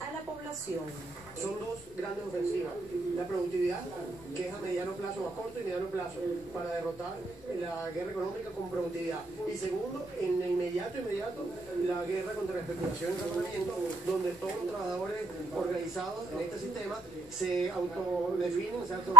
a la población. Son dos grandes ofensivas. La productividad, que es a mediano plazo, a corto y mediano plazo, para derrotar la guerra económica con productivididad. Y segundo, en inmediato, inmediato, la guerra contra la especulación y el razonamiento, donde todos los trabajadores organizados en este sistema se autodefinen, se auto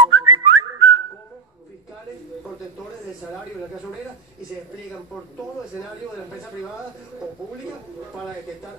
protectores del salario de la clase obrera y se despliegan por todo el escenario de la empresa privada o pública para detectar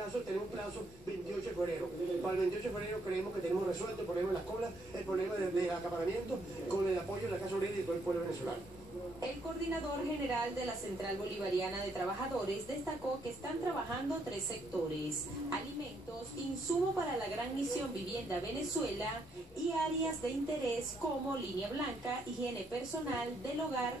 plazo, tenemos plazo 28 de febrero. Para el 28 de febrero creemos que tenemos resuelto el problema de las colas, el problema de, de acaparamiento con el apoyo de la clase obrera y del pueblo venezolano. El coordinador general de la Central Bolivariana de Trabajadores destacó que están trabajando tres sectores, alimentos, insumo para la gran misión Vivienda Venezuela y áreas de interés como línea blanca, higiene personal del hogar,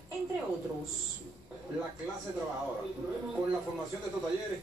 entre otros. La clase trabajadora, con la formación de estos talleres,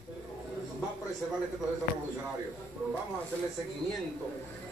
va a preservar este proceso revolucionario. Vamos a hacerle seguimiento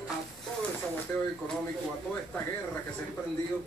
a todo el saboteo económico, a toda esta guerra que se ha emprendido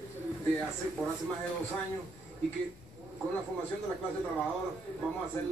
de hace, por hace más de dos años y que con la formación de la clase trabajadora vamos a, hacer,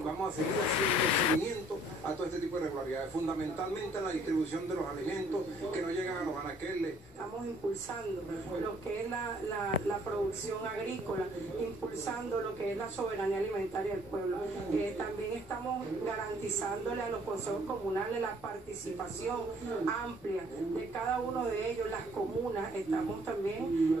vamos a seguir haciendo seguimiento a todo este tipo de irregularidades, fundamentalmente en la distribución de los alimentos que no llegan a los anaqueles. Estamos impulsando lo que es la, la, la producción agrícola, impulsando lo que es la soberanía alimentaria del pueblo. Eh, también estamos garantizándole a los consejos comunales la participación amplia de cada uno de ellos, las comunas, estamos también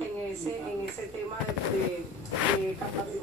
en ese, en ese tema de, de, de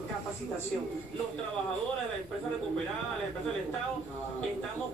capacitación. Los trabajadores, las empresas recuperadas, las empresas del Estado, estamos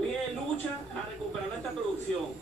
bien en lucha a recuperar producción.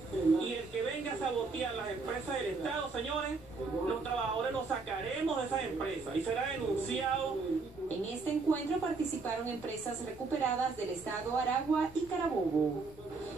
Y el que venga a sabotear las empresas del Estado, señores, los trabajadores los sacaremos de esas empresas y será denunciado. En este encuentro participaron empresas recuperadas del Estado Aragua y Carabobo.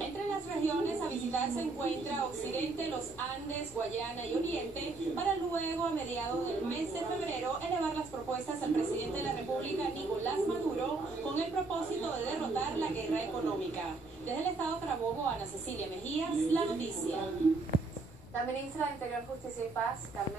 Entre las regiones a visitar se encuentra Occidente, los Andes, Guayana y Oriente, para luego a mediados del mes de propuestas al presidente de la República, Nicolás Maduro, con el propósito de derrotar la guerra económica. Desde el Estado Carabobo, Ana Cecilia Mejías, La Noticia. La ministra de Interior, Justicia y Paz, Carmen